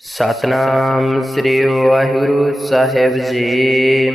ਸਤਨਾਮ ਸ੍ਰੀ ਵਾਹਿਗੁਰੂ ਸਾਹਿਬ ਜੀ।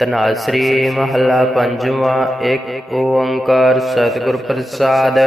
ਤਨਾਸ਼੍ਰੀ ਮਹੱਲਾ ਪੰਜਵਾਂ ਇੱਕ ਓੰਕਾਰ ਸਤਿਗੁਰ ਪ੍ਰਸਾਦ।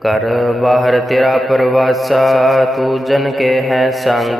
ਕਰ ਬਾਹਰ ਤੇਰਾ ਪ੍ਰਵਾਸਾ, ਤੂੰ ਜਨ ਕੇ ਹੈ ਸੰਗ।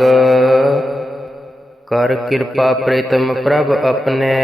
ਕਰ ਕਿਰਪਾ ਪ੍ਰੀਤਮ ਪ੍ਰਭ ਆਪਣੇ,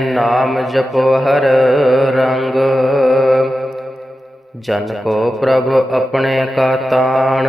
ਨਾਮ ਜਪੋ ਹਰ ਰੰਗ। ਜਨ ਕੋ ਪ੍ਰਭ ਆਪਣੇ ਕਾ ਤਾਣ।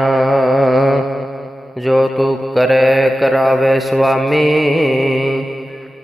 ਜੋ ਤੂੰ ਕਰੇ ਕਰਾਵੇ ਸੁਆਮੀ,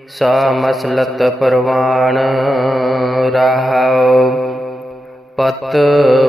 ਸਾ ਮਸਲਤ ਪਰਵਾਨ ਰਹਾਉ। ਪਤ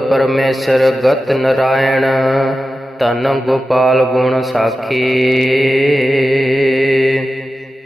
ਪਰਮੇਸ਼ਰ ਗਤ ਨਰਾਇਣ ਤਨ ਗੋਪਾਲ ਗੁਣ ਸਾਖੀ।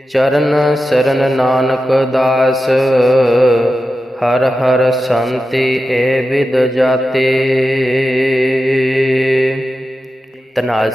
ਚਰਨ ਸਰਨ ਨਾਨਕ ਦਾਸ, ਹਰ ਹਰ ਸੰਤੀ ਏ ਵਿਦ ਜਾਤੇ। ਤਨਾ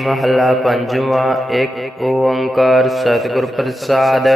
ਮਹੱਲਾ ਪੰਜਵਾਂ, ਇੱਕ ਓੰਕਾਰ ਸਤਿਗੁਰ ਪ੍ਰਸਾਦ।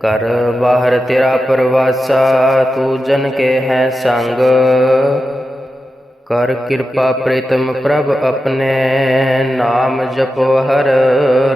ਕਰ ਬਾਹਰ ਤੇਰਾ ਪ੍ਰਵਾਸਾ, ਤੂੰ ਜਨ ਕੇ ਹੈ ਸੰਗ। ਕਰ ਕਿਰਪਾ ਪ੍ਰੀਤਮ ਪ੍ਰਭ ਆਪਣੇ, ਨਾਮ ਜਪੋ ਹਰ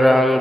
ਰੰਗ।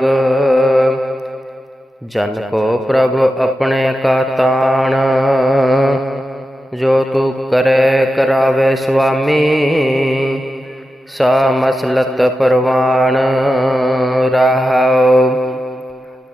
ਜਨ ਕੋ ਪ੍ਰਭ ਆਪਣੇ ਕਾ ਤਾਣ, ਜੋ ਤੂੰ ਕਰੇ ਕਰਾਵੇ ਸੁਆਮੀ। ਸਾ ਮਸਲਤ ਪਰਵਾਨ ਰਹਾਉ।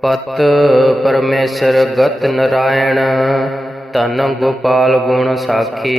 ਪਤ ਪਰਮੇਸ਼ਰ ਗਤ ਨਰਾਇਣ ਤਨ ਗੋਪਾਲ ਗੁਣ ਸਾਖੀ।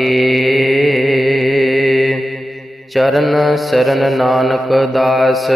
ਚਰਨ ਸਰਨ ਨਾਨਕ ਦਾਸ,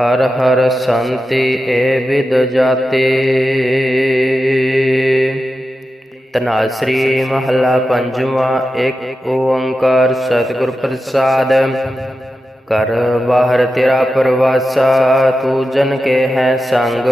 ਹਰ ਹਰ ਸੰਤੀ ਏ ਵਿਦ ਜਾਤੇ। ਤਨਾ ਮਹੱਲਾ ਪੰਜਵਾਂ, ਇੱਕ ਓੰਕਾਰ ਸਤਿਗੁਰ ਪ੍ਰਸਾਦ। ਕਰ ਬਾਹਰ ਤੇਰਾ ਪ੍ਰਵਾਸਾ, ਤੂੰ ਜਨ ਕੇ ਹੈ ਸੰਗ।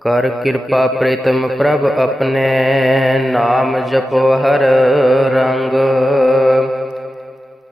ਕਰ ਕਿਰਪਾ ਪ੍ਰੀਤਮ ਪ੍ਰਭ ਆਪਣੇ, ਨਾਮ ਜਪੋ ਹਰ ਰੰਗ।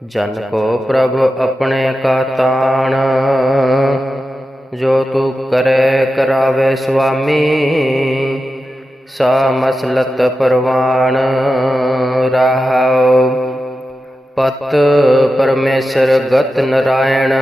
ਜਨ ਕੋ ਪ੍ਰਭ ਆਪਣੇ ਕਾ ਤਾਣ। ਜੋ ਤੂੰ ਕਰੇ, ਕਰਾਵੇ ਸੁਆਮੀ। ਸਾ ਮਸਲਤ ਪਰਵਾਨ ਰਹਾਉ। ਪਤ ਪਰਮੇਸ਼ਰ ਗਤ ਨਰਾਇਣ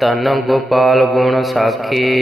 ਤਨ ਗੋਪਾਲ ਗੁਣ ਸਾਖੀ।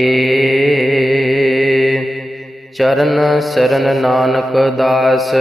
ਚਰਨ ਸਰਨ ਨਾਨਕ ਦਾਸ,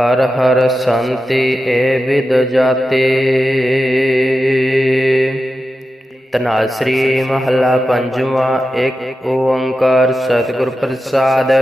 ਹਰ ਹਰ ਸੰਤੀ ਏ ਵਿਦ ਜਾਤੇ। ਤਨਾਸ਼ਰੀ ਮਹੱਲਾ ਪੰਜਵਾਂ, ਇੱਕ ਓੰਕਾਰ ਸਤਿਗੁਰ ਪ੍ਰਸਾਦ।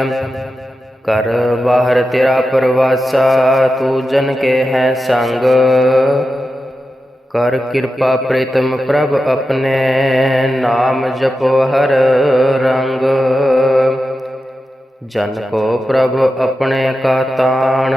ਕਰ ਬਾਹਰ ਤੇਰਾ ਪ੍ਰਵਾਸਾ, ਤੂੰ ਜਨ ਕੇ ਹੈ ਸੰਗ। ਕਰ ਕਿਰਪਾ ਪ੍ਰੀਤਮ ਪ੍ਰਭ ਆਪਣੇ, ਨਾਮ ਜਪੋ ਹਰ ਰੰਗ। ਜਨ ਕੋ ਪ੍ਰਭ ਆਪਣੇ ਕਾ ਤਾਣ।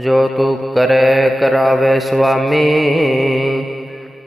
ਜੋ ਤੂੰ ਕਰੇ, ਕਰਾਵੇ ਸੁਆਮੀ।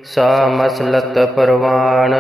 ਸਾ ਮਸਲਤ ਪਰਵਾਨ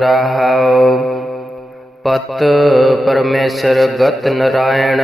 ਰਹਾਉ। ਪਤ ਪਰਮੇਸ਼ਰ ਗਤ ਨਰਾਇਣ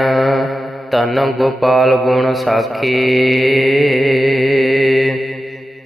ਤਨ ਗੋਪਾਲ ਗੁਣ ਸਾਖੀ।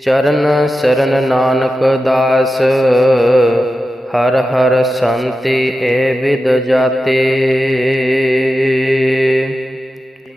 ਚਰਨ ਸਰਨ ਨਾਨਕ ਦਾਸ, ਹਰ ਹਰ ਸੰਤੀ ਏ ਵਿਦ ਜਾਤੇ।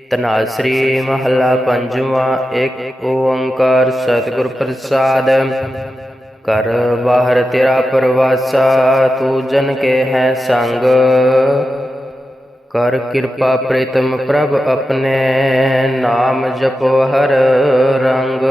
ਤਨਾਸਰੀ ਮਹੱਲਾ ਪੰਜਵਾਂ, ਇੱਕ ਓੰਕਾਰ ਸਤਿਗੁਰ ਪ੍ਰਸਾਦ। ਕਰ ਬਾਹਰ ਤੇਰਾ ਪ੍ਰਵਾਸਾ, ਤੂੰ ਜਨ ਕੇ ਹੈ ਸੰਗ। ਕਰ ਕਿਰਪਾ ਪ੍ਰੀਤਮ ਪ੍ਰਭ ਆਪਣੇ, ਨਾਮ ਜਪੋ ਹਰ ਰੰਗ।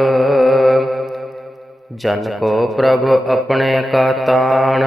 ਜਨ ਕੋ ਪ੍ਰਭ ਆਪਣੇ ਕਾ ਤਾਣ।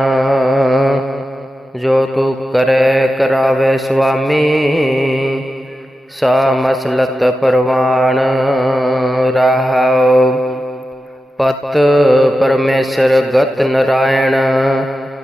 ਜੋ ਤੂੰ ਕਰੇ, ਕਰਾਵੇ ਸੁਆਮੀ। ਸਾ ਮਸਲਤ ਪਰਵਾਨ ਰਹਾਉ। ਪਤ ਪਰਮੇਸ਼ਰ ਗਤ ਨਰਾਇਣ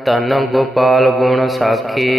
ਤਨ ਗੋਪਾਲ ਗੁਣ ਸਾਖੀ।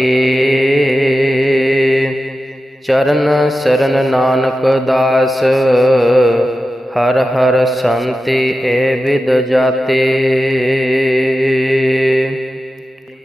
ਚਰਨ ਸਰਨ ਨਾਨਕ ਦਾਸ, ਹਰ ਹਰ ਸੰਤੀ ਏ ਵਿਦ ਜਾਤੇ।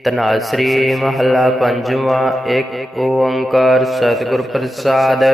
ਤਨਾਸ਼ਰੀ ਮਹੱਲਾ ਪੰਜਵਾਂ, ਇੱਕ ਓੰਕਾਰ ਸਤਿਗੁਰ ਪ੍ਰਸਾਦ।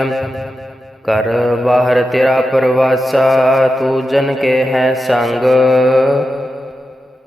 ਕਰ ਬਾਹਰ ਤੇਰਾ ਪ੍ਰਵਾਸਾ, ਤੂੰ ਜਨ ਕੇ ਹੈ ਸੰਗ।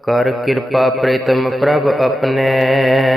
ਕਰ ਕਿਰਪਾ ਪ੍ਰੀਤਮ ਪ੍ਰਭ ਆਪਣੇ,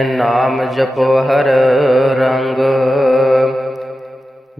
ਨਾਮ ਜਪੋ ਹਰ ਰੰਗ।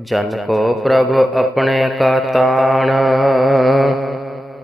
ਜਨ ਕੋ ਪ੍ਰਭ ਆਪਣੇ ਕਾ ਤਾਣ।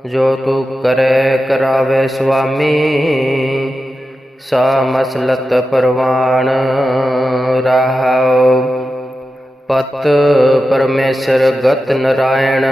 ਜੋ ਤੂੰ ਕਰੈ, ਕਰਾਵੇ ਸੁਆਮੀ। ਸਾ ਮਸਲਤ ਪਰਵਾਨ ਰਹਾਉ। ਪਤ ਪਰਮੇਸ਼ਰ ਗਤ ਨਰਾਇਣ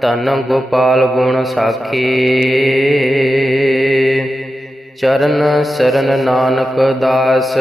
ਤਨ ਗੋਪਾਲ ਗੁਣ ਸਾਖੀ। ਚਰਨ ਸਰਨ ਨਾਨਕ ਦਾਸ,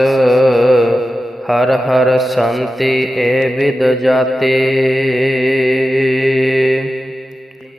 ਹਰ ਹਰ ਸੰਤੀ ਏ ਵਿਦ ਜਾਤੇ।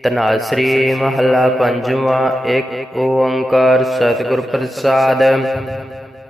ਤਨਾਲ ਸ੍ਰੀ ਮਹੱਲਾ ਪੰਜਵਾਂ, ਇੱਕ ਓੰਕਾਰ ਸਤਿਗੁਰ ਪ੍ਰਸਾਦ।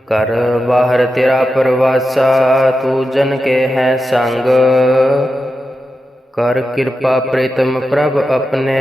ਕਰ ਬਾਹਰ ਤੇਰਾ ਪ੍ਰਵਾਸਾ, ਤੂੰ ਜਨ ਕੇ ਹੈ ਸੰਗ। ਕਰ ਕਿਰਪਾ ਪ੍ਰੀਤਮ ਪ੍ਰਭ ਆਪਣੇ,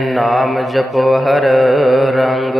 ਨਾਮ ਜਪੋ ਹਰ ਰੰਗ।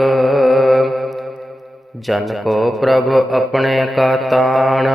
ਜਨ ਕੋ ਪ੍ਰਭ ਆਪਣੇ ਕਾ ਤਾਣ।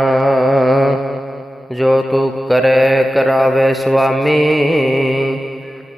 ਜੋ ਤੂੰ ਕਰੈ, ਕਰਾਵੇ ਸੁਆਮੀ।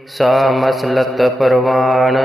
ਸਾ ਮਸਲਤ ਪਰਵਾਨ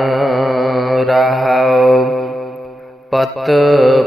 ਰਹਾਉ। ਪਤ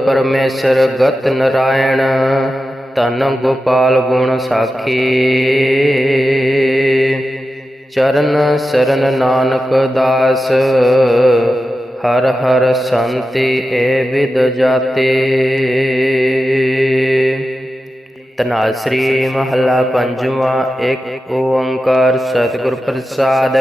ਪਰਮੇਸ਼ਰ ਗਤ ਨਰਾਇਣ, ਧਨ ਗੋਪਾਲ ਗੁਣ ਸਾਖੀ। ਚਰਨ ਸਰਨ ਨਾਨਕ ਦਾਸ, ਹਰ ਹਰ ਸੰਤੀ ਏ ਵਿਦ ਜਾਤੇ। ਤਨਾਲ ਸ੍ਰੀ ਮਹੱਲਾ ਪੰਜਵਾਂ ਇੱਕ ਓੰਕਾਰ ਸਤਿਗੁਰ ਪ੍ਰਸਾਦ।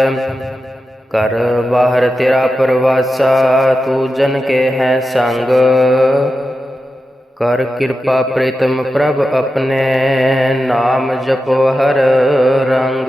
ਕਰ ਬਾਹਰ ਤੇਰਾ ਪ੍ਰਵਾਸਾ, ਤੂੰ ਜਨ ਕੇ ਹੈ ਸੰਗ। ਕਰ ਕਿਰਪਾ ਪ੍ਰੀਤਮ ਪ੍ਰਭ ਆਪਣੇ, ਨਾਮ ਜਪੋ ਹਰ ਰੰਗ।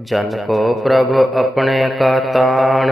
ਜਨ ਕੋ ਪ੍ਰਭ ਆਪਣੇ ਕਾ ਤਾਣ,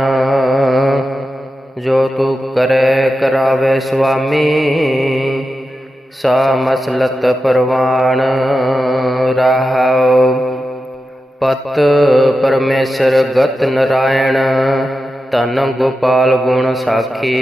ਜੋ ਤੂੰ ਕਰੈ ਕਰਾਵੇ ਸੁਆਮੀ। ਸਾ ਮਸਲਤ ਪਰਵਾਨ ਰਹਾਉ। ਪਤ ਪਰਮੇਸ਼ਰ ਗਤ ਨਰਾਇਣ ਤਨ ਗੋਪਾਲ ਗੁਣ ਸਾਖੀ।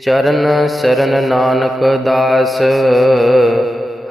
ਚਰਨ ਸਰਨ ਨਾਨਕ ਦਾਸ,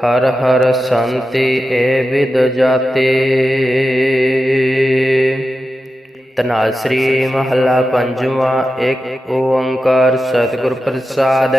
ਹਰ ਹਰ ਸੰਤੀ ਏ ਵਿਦ ਜਾਤੇ। ਤਨਾਲ ਸ੍ਰੀ ਮਹੱਲਾ ਪੰਜਵਾਂ ਇੱਕ ਓੰਕਾਰ ਸਤਿਗੁਰ ਪ੍ਰਸਾਦ।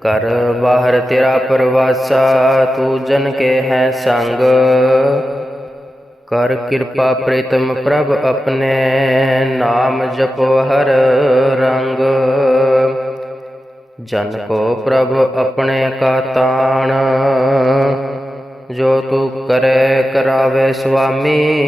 ਕਰ ਬਾਹਰ ਤੇਰਾ ਪ੍ਰਵਾਸਾ, ਤੂੰ ਜਨ ਕੇ ਹੈ ਸੰਗ। ਕਰ ਕਿਰਪਾ ਪ੍ਰੀਤਮ ਪ੍ਰਭ ਆਪਣੇ, ਨਾਮ ਜਪੋ ਹਰ ਰੰਗ। ਜਨ ਕੋ ਪ੍ਰਭ ਆਪਣੇ ਕਾ ਤਾਣ। ਜੋ ਤੂੰ ਕਰੈ, ਕਰਾਵੇ ਸੁਆਮੀ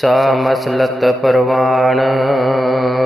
ਸਾ ਮਸਲਤ ਪਰਵਾਨ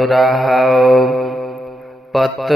ਰਹਾਉ। ਪਤ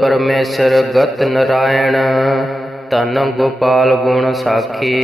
ਪਰਮੇਸ਼ਰ ਗਤ ਨਰਾਇਣ ਤਨ ਗੋਪਾਲ ਗੁਣ ਸਾਖੀ।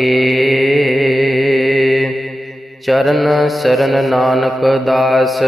ਚਰਨ ਸਰਨ ਨਾਨਕ ਦਾਸ,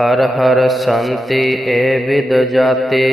ਹਰ ਹਰ ਸੰਤੀ ਏ ਵਿਦ ਜਾਤੇ।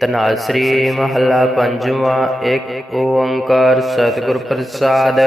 ਤਨਾਲ ਸ੍ਰੀ ਮਹੱਲਾ ਪੰਜਵਾਂ ਇੱਕ ਓੰਕਾਰ ਸਤਿਗੁਰ ਪ੍ਰਸਾਦ।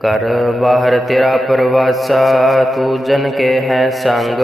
ਕਰ ਬਾਹਰ ਤੇਰਾ ਪ੍ਰਵਾਸਾ, ਤੂੰ ਜਨ ਕੇ ਹੈ ਸੰਗ।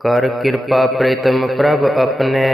ਕਰ ਕਿਰਪਾ ਪ੍ਰੀਤਮ ਪ੍ਰਭ ਆਪਣੇ,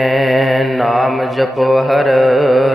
ਨਾਮ ਜਪੋ ਹਰ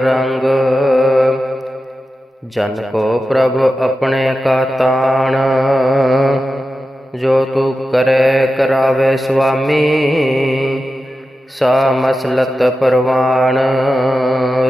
ਰੰਗ। ਜਨ ਕੋ ਪ੍ਰਭ ਆਪਣੇ ਕਾ ਤਾਣ, ਜੋ ਤੂੰ ਕਰੈ ਕਰਾਵੇ ਸੁਆਮੀ ਸਾ ਮਸਲਤ ਪਰਵਾਨ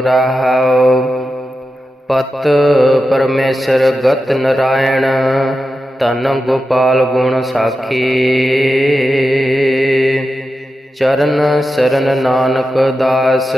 ਰਹਾਉ। ਪਤ ਪਰਮੇਸ਼ਰ ਗਤ ਨਰਾਇਣ ਤਨ ਗੋਪਾਲ ਗੁਣ ਸਾਖੀ। ਚਰਨ ਸਰਨ ਨਾਨਕ ਦਾਸ,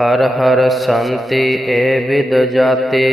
ਹਰ ਹਰ ਸੰਤੀ ਏ ਵਿਦ ਜਾਤੇ।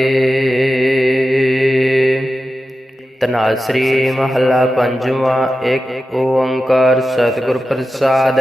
ਤਨਾਲ ਸ੍ਰੀ ਮਹੱਲਾ ਪੰਜਵਾਂ ਇੱਕ ਓੰਕਾਰ ਸਤਿਗੁਰ ਪ੍ਰਸਾਦ।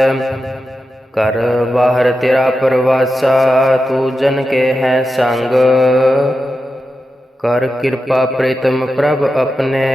ਕਰ ਬਾਹਰ ਤੇਰਾ ਪ੍ਰਵਾਸਾ, ਤੂੰ ਜਨ ਕੇ ਹੈ ਸੰਗ। ਕਰ ਕਿਰਪਾ ਪ੍ਰੀਤਮ ਪ੍ਰਭ ਆਪਣੇ,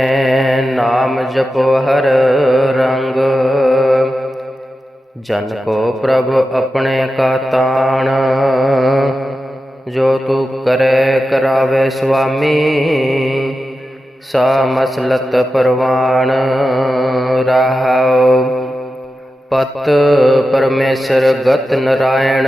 ਨਾਮ ਜਪੋ ਹਰ ਰੰਗ। ਜਨ ਕੋ ਪ੍ਰਭ ਆਪਣੇ ਕਾ ਤਾਣ, ਜੋ ਤੂੰ ਕਰੈ ਕਰਾਵੇ ਸੁਆਮੀ। ਸਾ ਮਸਲਤ ਪਰਵਾਨ ਰਹਾਉ। ਪਤ ਪਰਮੇਸ਼ਰ ਗਤ ਨਰਾਇਣ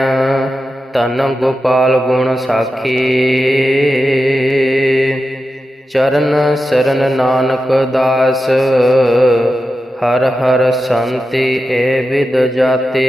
ਤਨ ਗੋਪਾਲ ਗੁਣ ਸਾਖੀ। ਚਰਨ ਸਰਨ ਨਾਨਕ ਦਾਸ, ਹਰ ਹਰ ਸੰਤੀ ਏ ਵਿਦ ਜਾਤੇ।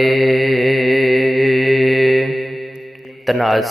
ਤਨਾ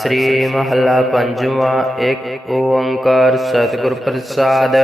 ਮਹੱਲਾ ਪੰਜਵਾਂ, ਇੱਕ ਓੰਕਾਰ ਸਤਿਗੁਰ ਪ੍ਰਸਾਦ।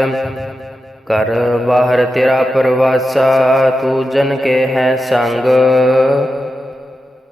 ਕਰ ਬਾਹਰ ਤੇਰਾ ਪ੍ਰਵਾਸਾ, ਤੂੰ ਜਨ ਕੇ ਹੈ ਸੰਗ।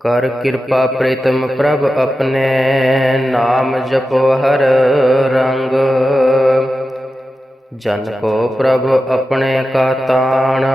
ਕਰ ਕਿਰਪਾ ਪ੍ਰੀਤਮ ਪ੍ਰਭ ਆਪਣੇ, ਨਾਮ ਜਪੋ ਹਰ ਰੰਗ। ਜਨ ਕੋ ਪ੍ਰਭ ਆਪਣੇ ਕਾ ਤਾਣ,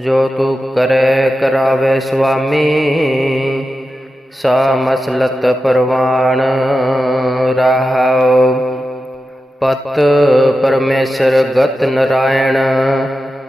ਜੋ ਤੂੰ ਕਰੇ ਕਰਾਵੇ ਸੁਆਮੀ। ਸਾ ਮਸਲਤ ਪਰਵਾਨ ਰਹਾਉ। ਪਤ ਪਰਮੇਸ਼ਰ ਗਤ ਨਰਾਇਣ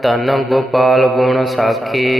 ਤਨ ਗੋਪਾਲ ਗੁਣ ਸਾਖੀ।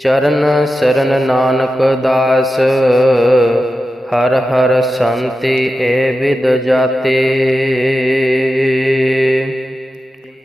ਚਰਨ ਸਰਨ ਨਾਨਕ ਦਾਸ, ਹਰ ਹਰ ਸੰਤੀ ਏ ਵਿਦ ਜਾਤੇ।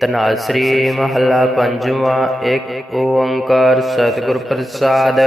ਤਨਾ ਮਹੱਲਾ ਪੰਜਵਾਂ, ਇੱਕ ਓੰਕਾਰ ਸਤਿਗੁਰ ਪ੍ਰਸਾਦ।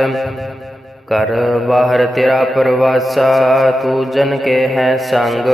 ਕਰ ਬਾਹਰ ਤੇਰਾ ਪ੍ਰਵਾਸਾ, ਤੂੰ ਜਨ ਕੇ ਹੈ ਸੰਗ।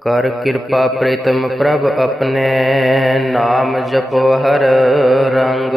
ਕਰ ਕਿਰਪਾ ਪ੍ਰੀਤਮ ਪ੍ਰਭ ਆਪਣੇ, ਨਾਮ ਜਪੋ ਹਰ ਰੰਗ।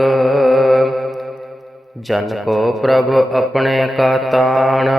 ਜਨ ਕੋ ਪ੍ਰਭ ਆਪਣੇ ਕਾ ਤਾਣ,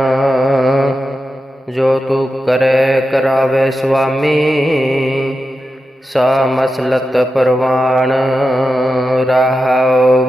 ਜੋ ਤੂੰ ਕਰੇ ਕਰਾਵੇ ਸੁਆਮੀ। ਸਾ ਮਸਲਤ ਪਰਵਾਨ ਰਹਾਉ।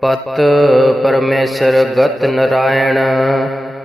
ਪਤ ਪਰਮੇਸ਼ਰ ਗਤ ਨਰਾਇਣ,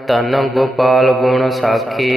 ਧਨ ਗੋਪਾਲ ਗੁਣ ਸਾਖੀ।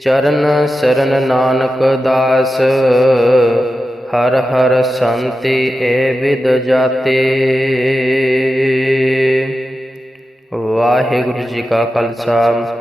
ਚਰਨ ਸਰਨ ਨਾਨਕ ਦਾਸ, ਹਰ ਹਰ ਸੰਤੀ ਏ ਵਿਦ ਜਾਤੇ। ਵਾਹਿਗੁਰੂ ਜੀ ਕਾ ਖਾਲਸਾ।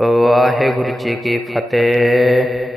ਵਾਹਿਗੁਰੂ ਜੀ ਕੀ ਫਤਿਹ।